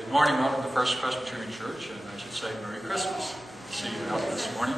Good morning, welcome to First Presbyterian Church, and I should say Merry Christmas. See you out this morning.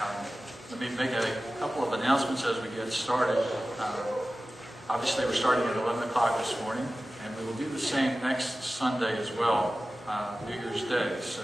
Um, Let me make a couple of announcements as we get started. Uh, Obviously, we're starting at 11 o'clock this morning, and we will do the same next Sunday as well, uh, New Year's Day. So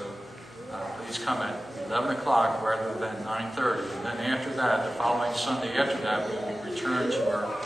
uh, please come at 11 o'clock rather than 9:30. And then after that, the following Sunday after that, we will return to our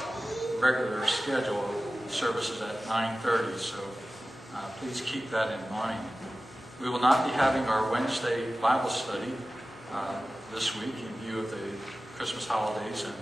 regular schedule of services at 9:30. So please keep that in mind. We will not be having our Wednesday Bible study uh, this week in view of the Christmas holidays and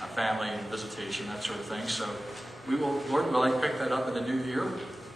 uh, family and visitation, that sort of thing. So we will, Lord willing, pick that up in the new year,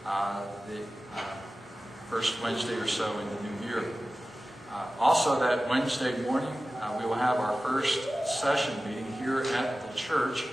uh, the uh, first Wednesday or so in the new year. Uh, also, that Wednesday morning, uh, we will have our first session meeting here at the church,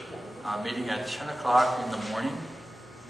uh, meeting at 10 o'clock in the morning.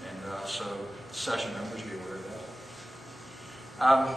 And so session members that. Um,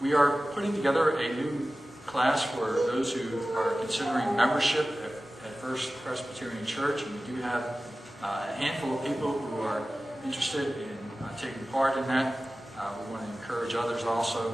we are putting together a new class for those who are considering membership at, at First Presbyterian Church, and we do have uh, a handful of people who are interested in uh, taking part in that. Uh, we want to encourage others also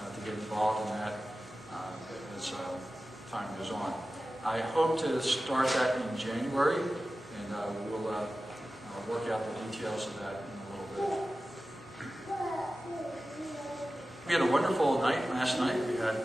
uh, to get involved in that uh, as uh, time goes on. I hope to start that in January, and we'll work out the details of that in a little bit. We had a wonderful night last night. We had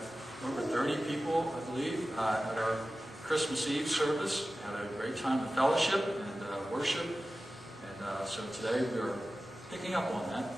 over 30 people, I believe, uh, at our Christmas Eve service. We had a great time of fellowship and uh, worship. And uh, so today we are picking up on that.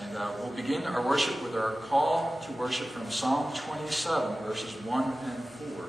And uh, we'll begin our worship with our call to worship from Psalm 27, verses 1 and 4.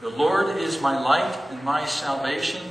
The Lord is my light and my salvation.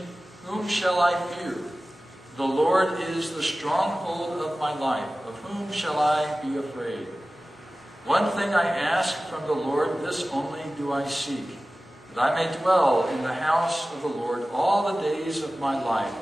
Whom shall I fear? The Lord is the stronghold of my life. Of whom shall I be afraid? One thing I ask from the Lord, this only do I seek, that I may dwell in the house of the Lord all the days of my life,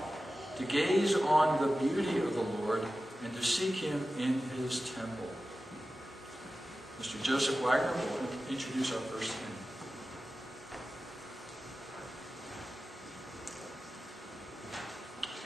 to gaze on the beauty of the Lord and to seek him in his temple. Mr. Joseph Waggoner will introduce our first hymn.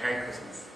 Merry Christmas.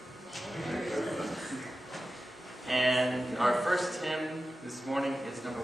And our first hymn this morning is number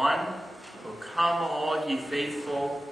151. O come, all ye faithful,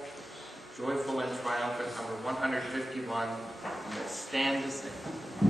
joyful and triumphant, number 151. And let's stand to sing.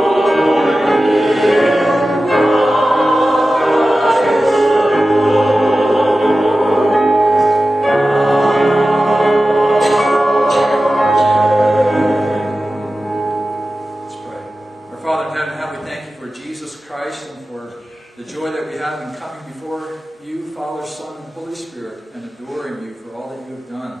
Glad in coming before you, Father, Son, and Holy Spirit, and adoring you for all that you have done.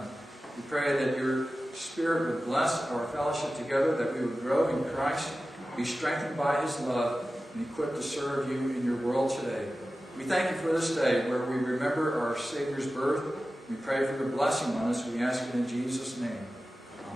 We pray that your Spirit would bless our fellowship together, that we would grow in Christ, be strengthened by his love, and equipped to serve you in your world today. We thank you for this day where we remember our Savior's birth. We pray for your blessing on us. We ask it in Jesus' name.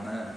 Amen.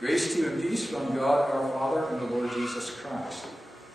Grace to you and peace from God our Father and the Lord Jesus Christ.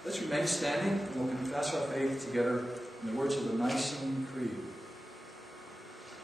Let's remain standing and we'll confess our faith together in the words of the Nicene Creed.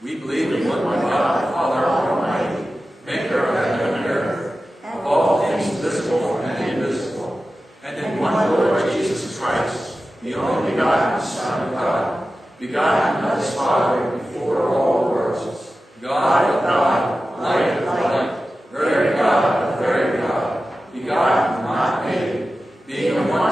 We believe in one God, Father Almighty, maker of heaven and earth, of all things visible and invisible, and in one Lord Jesus Christ, the only begotten Son of God, begotten of his Father before all worlds, God of God, light of light, very God of very God, begotten, not made, being of one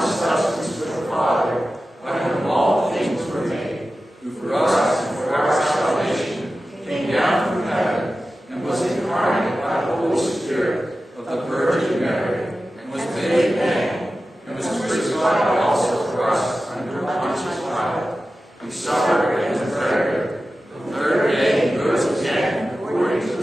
substance with the Father, by whom all things were made, who for us and for our salvation came down from heaven, and was incarnate by the Holy Spirit of the Virgin Mary, and was made man, and was crucified also for us under Pontius Pilate. He suffered and was buried. The third day he rose again according to the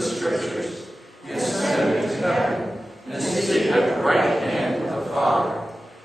Scriptures. He ascended into heaven, and is seated at the right hand of the Father.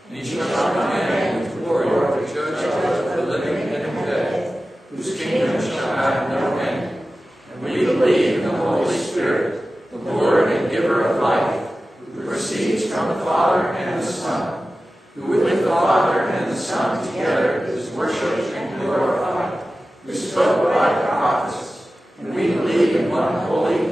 And he shall come again with glory to judge the living and the dead, whose kingdom shall have no end. And we believe in the Holy Spirit, the Lord and giver of life, who proceeds from the Father and the Son, who with the Father and the Son together is worshipped and glorified, who spoke by the prophets. And we believe in one holy,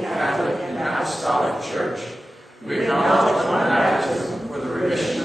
Catholic, and Apostolic Church. We acknowledge one baptism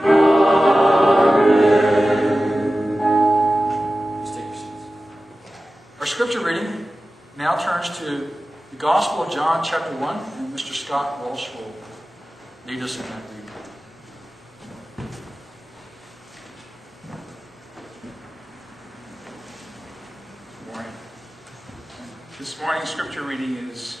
This morning's scripture reading is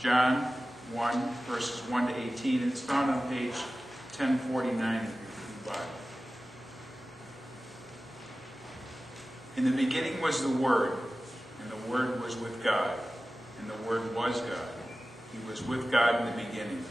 John 1, verses 1 to 18, and it's found on page 1049 of your Bible. In the beginning was the Word, and the Word was with God, and the Word was God. He was with God in the beginning.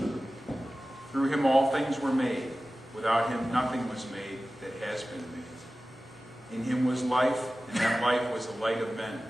Through him all things were made. Without him nothing was made that has been made. In him was life, and that life was the light of men.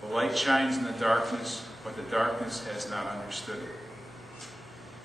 The light shines in the darkness, but the darkness has not understood it.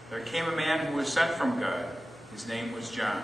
There came a man who was sent from God. His name was John.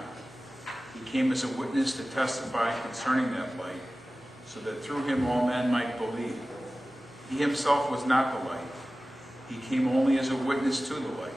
He came as a witness to testify concerning that light, so that through him all men might believe. He himself was not the light. He came only as a witness to the light.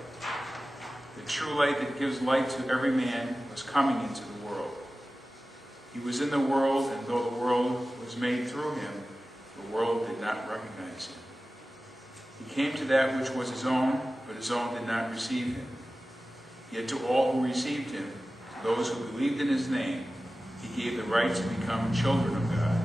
The true light that gives light to every man was coming into the world. He was in the world, and though the world was made through him, the world did not recognize him. He came to that which was his own, but his own did not receive him. Yet to all who received him, to those who believed in his name, he gave the right to become children of God,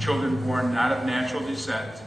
children born not of natural descent,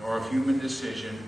nor of human decision,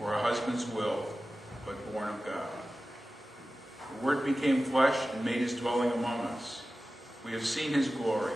or a husband's will, but born of God. The Word became flesh and made his dwelling among us. We have seen his glory,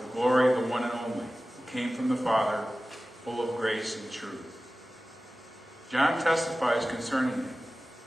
the glory of the one and only, came from the Father, full of grace and truth. John testifies concerning him.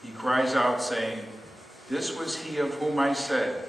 He cries out, saying, This was he of whom I said,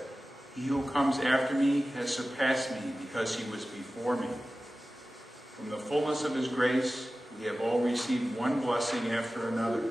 He who comes after me has surpassed me, because he was before me. From the fullness of his grace, we have all received one blessing after another.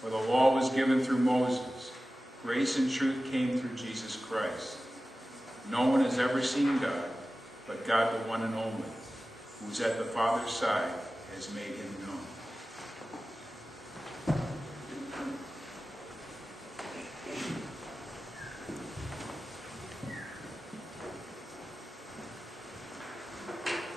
For the law was given through Moses, grace and truth came through Jesus Christ. No one has ever seen God, but God the one and only, who's at the Father's side, has made him known.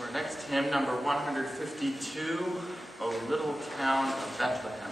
Our next hymn, number 152, O Little Town of Bethlehem.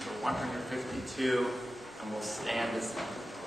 Number 152, and we'll stand as